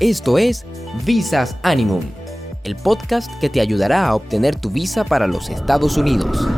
Esto es Visas Animum, el podcast que te ayudará a obtener tu visa para los Estados Unidos.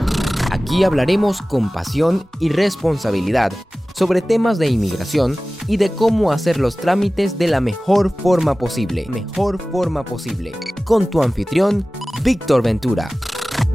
Aquí hablaremos con pasión y responsabilidad sobre temas de inmigración y de cómo hacer los trámites de la mejor forma posible. Mejor forma posible. Con tu anfitrión, Víctor Ventura.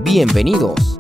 Bienvenidos.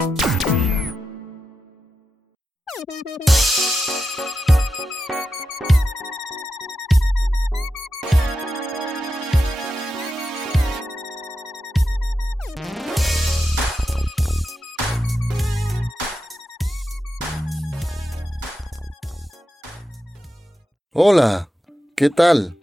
Hola, ¿qué tal?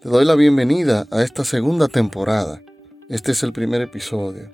Te doy la bienvenida a esta segunda temporada. Este es el primer episodio.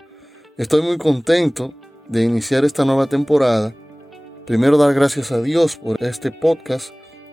Estoy muy contento de iniciar esta nueva temporada. Primero dar gracias a Dios por este podcast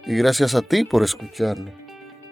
y gracias a ti por escucharlo.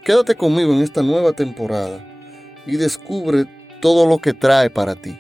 Quédate conmigo en esta nueva temporada y descubre todo lo que trae para ti.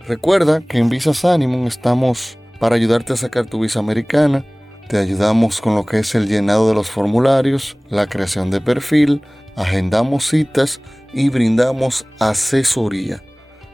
Recuerda que en Visas Animum estamos para ayudarte a sacar tu visa americana te ayudamos con lo que es el llenado de los formularios, la creación de perfil, agendamos citas y brindamos asesoría.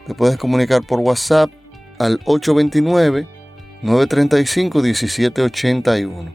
Te puedes comunicar por WhatsApp al 829-935-1781.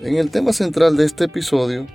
En el tema central de este episodio,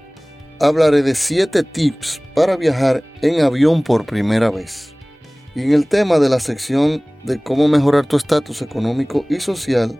hablaré de 7 tips para viajar en avión por primera vez. Y en el tema de la sección de cómo mejorar tu estatus económico y social,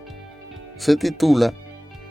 se titula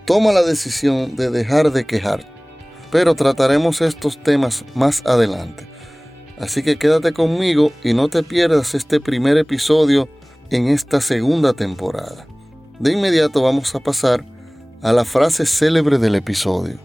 Toma la decisión de dejar de quejar. Pero trataremos estos temas más adelante. Así que quédate conmigo y no te pierdas este primer episodio en esta segunda temporada. De inmediato vamos a pasar a la frase célebre del episodio.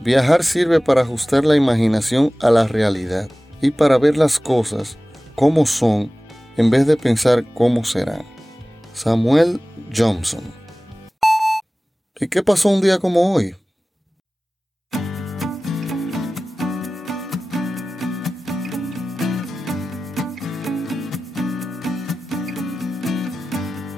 Viajar sirve para ajustar la imaginación a la realidad y para ver las cosas como son en vez de pensar cómo serán. Samuel Johnson. ¿Y qué pasó un día como hoy?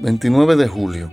...29 de julio...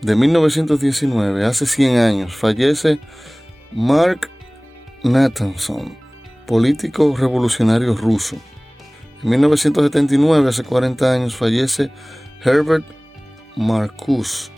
...de 1919... ...hace 100 años... ...fallece Mark Nathanson político revolucionario ruso. En 1979, hace 40 años, fallece Herbert Marcuse,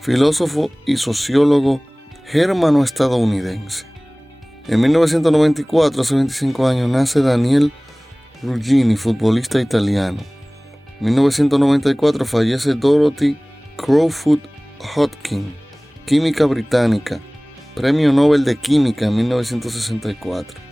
filósofo y sociólogo germano-estadounidense. En 1994, hace 25 años, nace Daniel Ruggini, futbolista italiano. En 1994 fallece Dorothy Crowfoot Hodgkin, química británica, Premio Nobel de Química en 1964.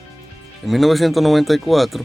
En 1994,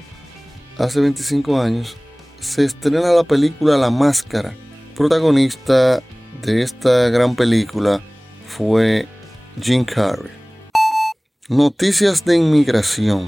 hace 25 años, se estrena la película La Máscara. Protagonista de esta gran película fue Jim Carrey. Noticias de inmigración.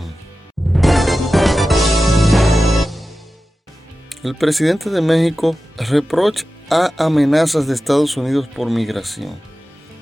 El presidente de México reprocha a amenazas de Estados Unidos por migración.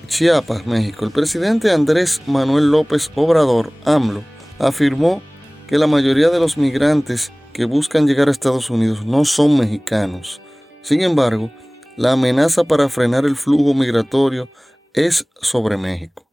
Chiapas, México. El presidente Andrés Manuel López Obrador, AMLO, afirmó que la mayoría de los migrantes que buscan llegar a Estados Unidos no son mexicanos. Sin embargo, la amenaza para frenar el flujo migratorio es sobre México.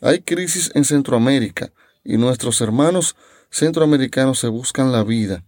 Hay crisis en Centroamérica y nuestros hermanos centroamericanos se buscan la vida.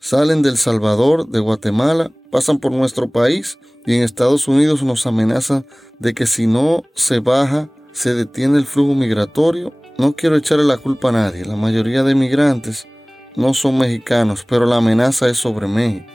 Salen del Salvador, de Guatemala, pasan por nuestro país y en Estados Unidos nos amenazan de que si no se baja, se detiene el flujo migratorio no quiero echarle la culpa a nadie. La mayoría de migrantes no son mexicanos, pero la amenaza es sobre México,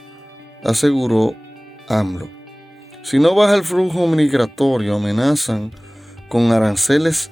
aseguró AMLO. Si no baja el flujo migratorio, amenazan con aranceles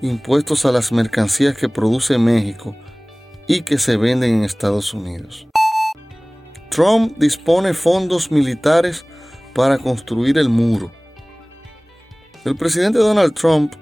impuestos a las mercancías que produce México y que se venden en Estados Unidos. Trump dispone fondos militares para construir el muro. El presidente Donald Trump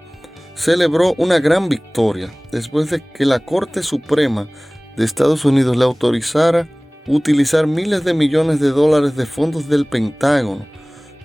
celebró una gran victoria después de que la Corte Suprema de Estados Unidos le autorizara utilizar miles de millones de dólares de fondos del Pentágono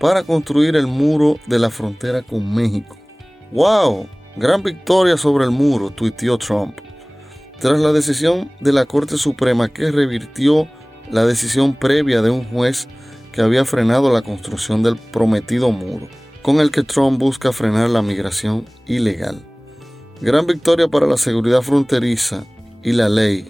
para construir el muro de la frontera con México. ¡Wow! Gran victoria sobre el muro, tuiteó Trump. Tras la decisión de la Corte Suprema que revirtió la decisión previa de un juez que había frenado la construcción del prometido muro, con el que Trump busca frenar la migración ilegal. Gran victoria para la seguridad fronteriza y la ley,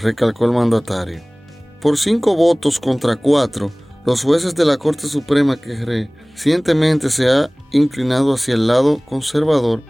recalcó el mandatario. Por cinco votos contra cuatro, los jueces de la Corte Suprema que recientemente se ha inclinado hacia el lado conservador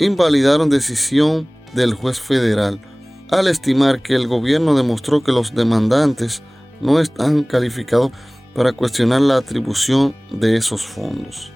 invalidaron decisión del juez federal al estimar que el gobierno demostró que los demandantes no están calificados para cuestionar la atribución de esos fondos.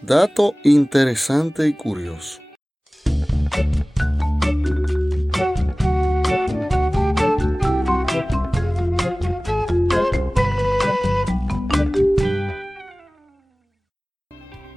Dato interesante y curioso.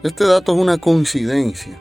Este dato es una coincidencia.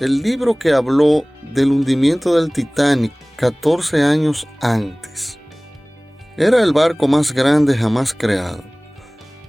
El libro que habló del hundimiento del Titanic 14 años antes era el barco más grande jamás creado.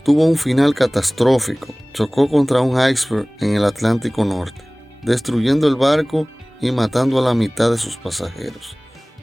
Tuvo un final catastrófico. Chocó contra un iceberg en el Atlántico Norte, destruyendo el barco y matando a la mitad de sus pasajeros.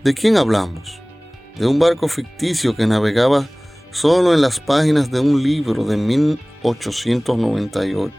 ¿De quién hablamos? De un barco ficticio que navegaba solo en las páginas de un libro de 1898.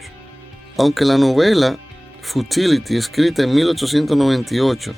Aunque la novela Futility, escrita en 1898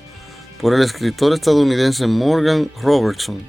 por el escritor estadounidense Morgan Robertson,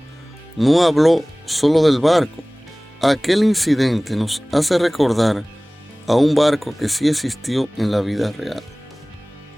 no habló solo del barco. Aquel incidente nos hace recordar a un barco que sí existió en la vida real.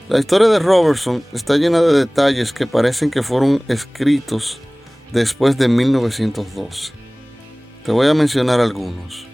La historia de Robertson está llena de detalles que parecen que fueron escritos después de 1912. Te voy a mencionar algunos.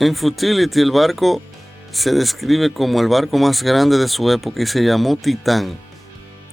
En Futility el barco se describe como el barco más grande de su época y se llamó Titán.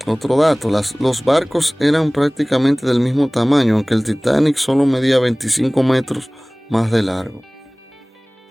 Otro dato, los barcos eran prácticamente del mismo tamaño, aunque el Titanic solo medía 25 metros más de largo.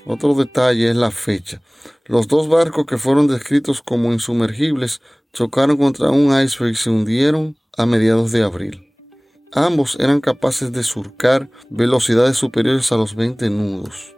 Otro detalle es la fecha. Los dos barcos que fueron descritos como insumergibles chocaron contra un iceberg y se hundieron a mediados de abril. Ambos eran capaces de surcar velocidades superiores a los 20 nudos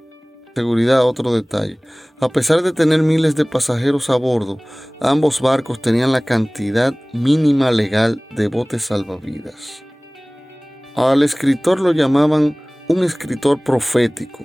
seguridad otro detalle. A pesar de tener miles de pasajeros a bordo, ambos barcos tenían la cantidad mínima legal de botes salvavidas. Al escritor lo llamaban un escritor profético.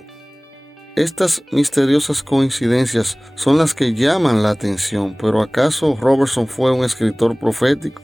Estas misteriosas coincidencias son las que llaman la atención, pero ¿acaso Robertson fue un escritor profético?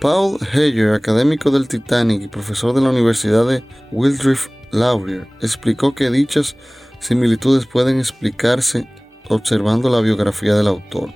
Paul Heyer, académico del Titanic y profesor de la Universidad de Wildrift Laurier, explicó que dichas similitudes pueden explicarse observando la biografía del autor.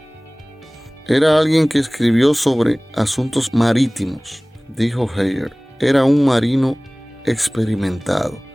Era alguien que escribió sobre asuntos marítimos, dijo Heyer. Era un marino experimentado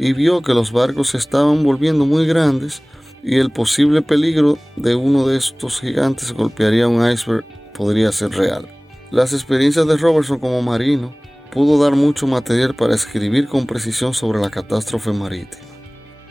y vio que los barcos se estaban volviendo muy grandes y el posible peligro de uno de estos gigantes golpearía un iceberg podría ser real. Las experiencias de Robertson como marino pudo dar mucho material para escribir con precisión sobre la catástrofe marítima.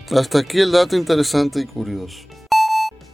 Hasta aquí el dato interesante y curioso.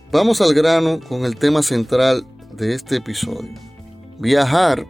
Vamos al grano con el tema central de este episodio. Viajar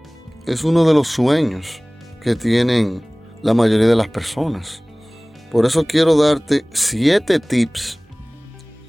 es uno de los sueños que tienen la mayoría de las personas. Por eso quiero darte 7 tips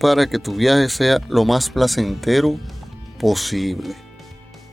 para que tu viaje sea lo más placentero posible.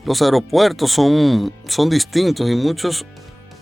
Los aeropuertos son, son distintos y muchos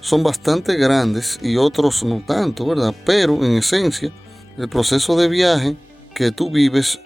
son bastante grandes y otros no tanto, ¿verdad? Pero en esencia el proceso de viaje que tú vives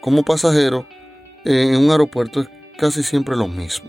como pasajero en un aeropuerto es casi siempre lo mismo.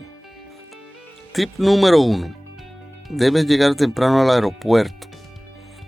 Tip número uno. Debes llegar temprano al aeropuerto.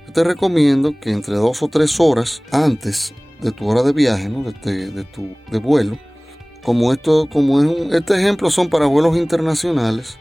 Yo te recomiendo que entre dos o tres horas antes de tu hora de viaje, de, tu de vuelo, como esto, como es un, este ejemplo son para vuelos internacionales,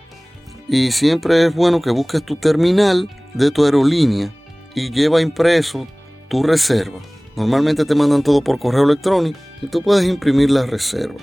y siempre es bueno que busques tu terminal de tu aerolínea y lleva impreso tu reserva. Normalmente te mandan todo por correo electrónico y tú puedes imprimir la reserva.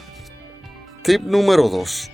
Tip número 2.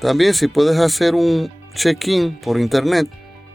También si puedes hacer un check-in por internet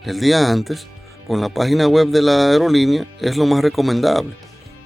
el día antes, con la página web de la aerolínea es lo más recomendable.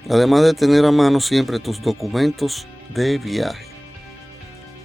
Además de tener a mano siempre tus documentos de viaje.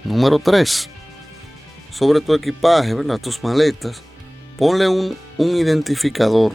Número 3. Sobre tu equipaje, ¿verdad? tus maletas, ponle un, un identificador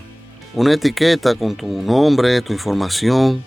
una etiqueta con tu nombre, tu información,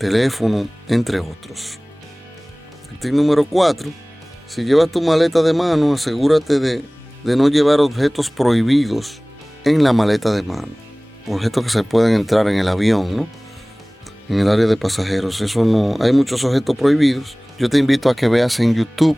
teléfono, entre otros. El tip número 4. Si llevas tu maleta de mano, asegúrate de, no llevar objetos prohibidos en la maleta de mano. Objetos que se pueden entrar en el avión, ¿no? en el área de pasajeros. Eso no, hay muchos objetos prohibidos. Yo te invito a que veas en YouTube,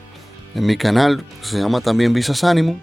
en mi canal, se llama también Visas Animum,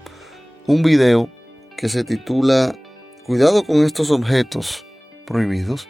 un video que se titula Cuidado con estos objetos prohibidos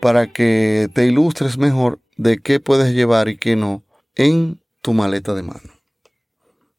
para que te ilustres mejor de qué puedes llevar y qué no en tu maleta de mano.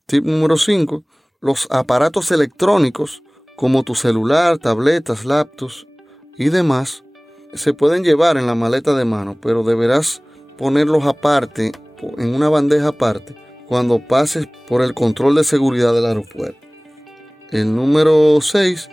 Tip número 5. Los aparatos electrónicos como tu celular, tabletas, laptops y demás se pueden llevar en la maleta de mano, pero deberás ponerlos aparte, en una bandeja aparte, cuando pases por el control de seguridad del aeropuerto. El número 6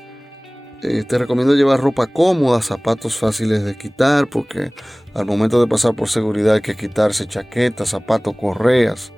eh, te recomiendo llevar ropa cómoda, zapatos fáciles de quitar, porque al momento de pasar por seguridad hay que quitarse chaquetas, zapatos, correas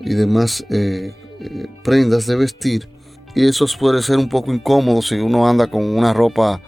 y demás eh, eh, prendas de vestir. Y eso puede ser un poco incómodo si uno anda con una ropa,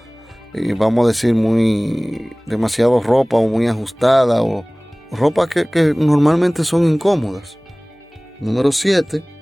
vamos a decir, muy demasiado ropa o muy ajustada o ropa que, que normalmente son incómodas. Número 7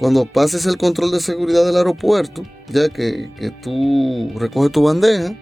cuando pases el control de seguridad del aeropuerto, ya que, tú recoges tu bandeja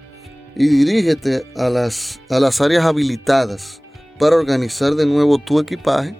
y dirígete a las, a las áreas habilitadas para organizar de nuevo tu equipaje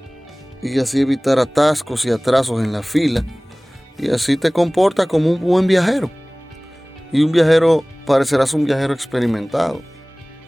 y así evitar atascos y atrasos en la fila. Y así te comporta como un buen viajero. Y un viajero, parecerás un viajero experimentado.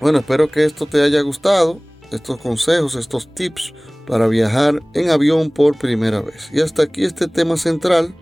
Bueno, espero que esto te haya gustado, estos consejos, estos tips para viajar en avión por primera vez. Y hasta aquí este tema central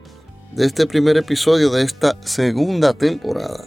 de este primer episodio de esta segunda temporada.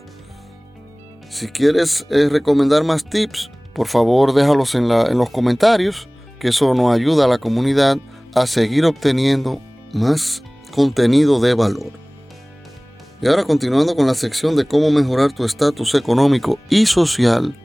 Si quieres eh, recomendar más tips, por favor déjalos en, en los comentarios, que eso nos ayuda a la comunidad a seguir obteniendo más contenido de valor. Y ahora continuando con la sección de cómo mejorar tu estatus económico y social,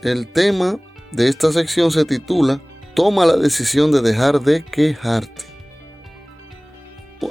El tema de esta sección se titula Toma la decisión de dejar de quejarte.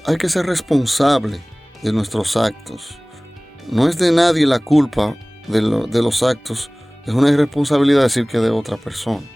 Hay que ser responsable de nuestros actos. No es de nadie la culpa de, los actos. Es una irresponsabilidad decir que de otra persona.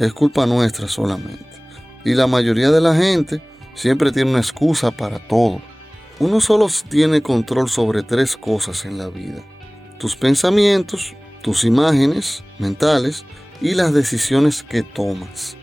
Es culpa nuestra solamente. Y la mayoría de la gente siempre tiene una excusa para todo. Uno solo tiene control sobre tres cosas en la vida. Tus pensamientos, tus imágenes mentales y las decisiones que tomas.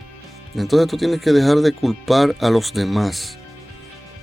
Entonces tú tienes que dejar de culpar a los demás.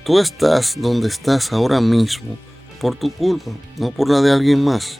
Tú estás donde estás ahora mismo por tu culpa, no por la de alguien más.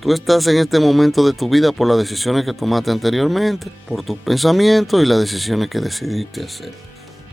Tú estás en este momento de tu vida por las decisiones que tomaste anteriormente, por tus pensamientos y las decisiones que decidiste hacer.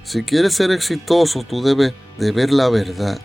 Si quieres ser exitoso, tú debes de ver la verdad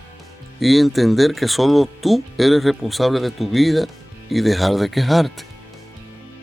y entender que solo tú eres responsable de tu vida y dejar de quejarte.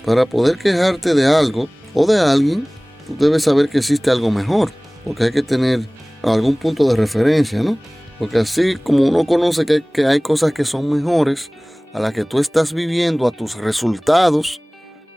Para poder quejarte de algo o de alguien, tú debes saber que existe algo mejor, porque hay que tener algún punto de referencia, ¿no? Porque así como uno conoce que, que hay cosas que son mejores a las que tú estás viviendo, a tus resultados,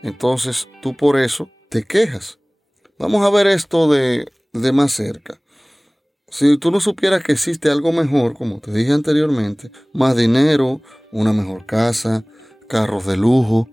entonces tú por eso te quejas. Vamos a ver esto de, de más cerca. Si tú no supieras que existe algo mejor, como te dije anteriormente, más dinero, una mejor casa, carros de lujo,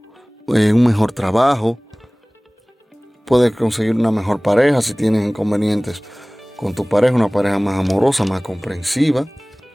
eh, un mejor trabajo, puedes conseguir una mejor pareja si tienes inconvenientes con tu pareja, una pareja más amorosa, más comprensiva.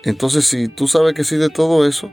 Entonces, si tú sabes que existe todo eso,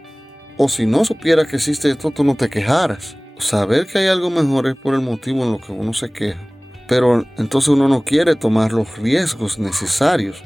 o si no supieras que existe esto, tú no te quejaras. Saber que hay algo mejor es por el motivo en lo que uno se queja. Pero entonces uno no quiere tomar los riesgos necesarios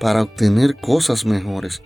para obtener cosas mejores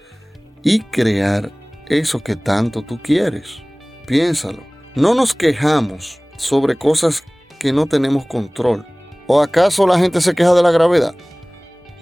y crear eso que tanto tú quieres. Piénsalo. No nos quejamos sobre cosas que no tenemos control. ¿O acaso la gente se queja de la gravedad?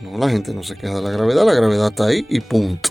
No, la gente no se queja de la gravedad, la gravedad está ahí y punto.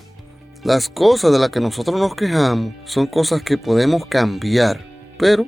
Las cosas de las que nosotros nos quejamos son cosas que podemos cambiar, pero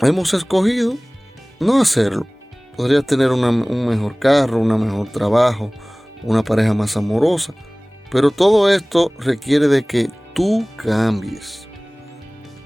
hemos escogido no hacerlo. Podrías tener un mejor carro, un mejor trabajo, una pareja más amorosa, pero todo esto requiere de que tú cambies.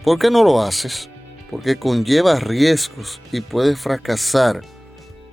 ¿Por qué no lo haces? Porque conlleva riesgos y puedes fracasar.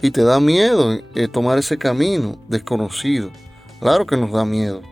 Y te da miedo eh, tomar ese camino desconocido. Claro que nos da miedo.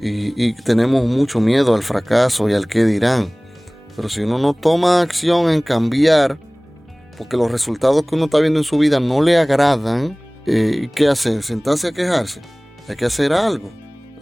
Y, tenemos mucho miedo al fracaso y al qué dirán. Pero si uno no toma acción en cambiar, porque los resultados que uno está viendo en su vida no le agradan, Eh, ¿Y qué hacer? ¿Sentarse a quejarse? Hay que hacer algo.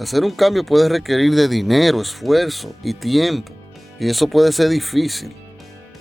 Hacer un cambio puede requerir de dinero, esfuerzo y tiempo. Y eso puede ser difícil.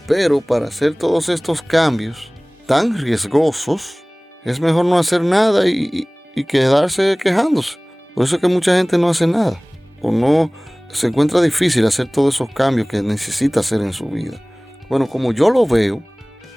Pero para hacer todos estos cambios tan riesgosos, es mejor no hacer nada y, quedarse quejándose. Por eso es que mucha gente no hace nada. O no se encuentra difícil hacer todos esos cambios que necesita hacer en su vida. Bueno, como yo lo veo,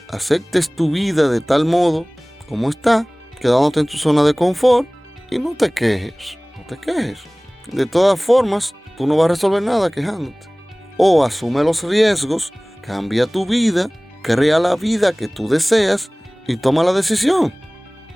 aceptes tu vida de tal modo como está, quedándote en tu zona de confort y no te quejes, no te quejes. De todas formas, tú no vas a resolver nada quejándote. O asume los riesgos, cambia tu vida, crea la vida que tú deseas y toma la decisión.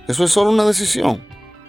Eso es solo una decisión.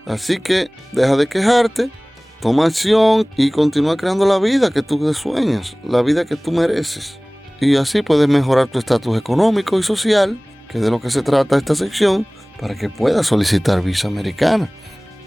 Así que deja de quejarte, toma acción y continúa creando la vida que tú sueñas, la vida que tú mereces. Y así puedes mejorar tu estatus económico y social, que es de lo que se trata esta sección, para que puedas solicitar visa americana.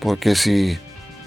Porque si,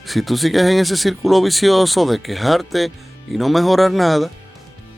si tú sigues en ese círculo vicioso de quejarte y no mejorar nada,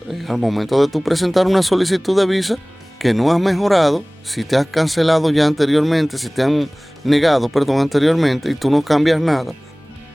eh, al momento de tú presentar una solicitud de visa que no has mejorado, si te has cancelado ya anteriormente, si te han negado, perdón, anteriormente y tú no cambias nada,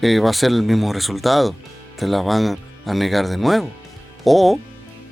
eh, va a ser el mismo resultado. Te la van a, negar de nuevo. O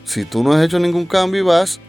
si tú no has hecho ningún cambio y vas,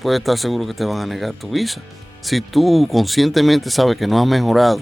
puedes estar seguro que te van a negar tu visa. Si tú conscientemente sabes que no has mejorado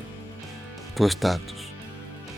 tu estatus.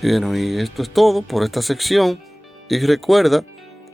Bueno, y esto es todo por esta sección. Y recuerda,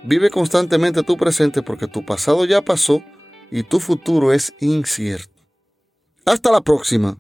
vive constantemente tu presente porque tu pasado ya pasó y tu futuro es incierto. Hasta la próxima.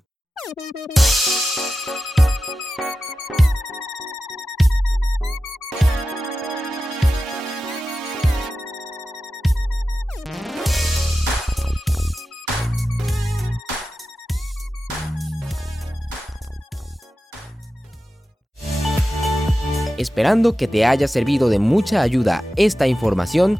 Esperando que te haya servido de mucha ayuda esta información,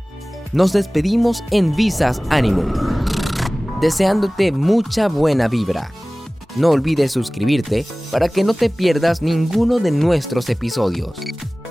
nos despedimos en Visas Animum, deseándote mucha buena vibra. No olvides suscribirte para que no te pierdas ninguno de nuestros episodios.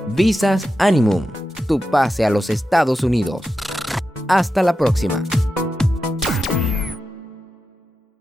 Visas Animum, tu pase a los Estados Unidos. Hasta la próxima.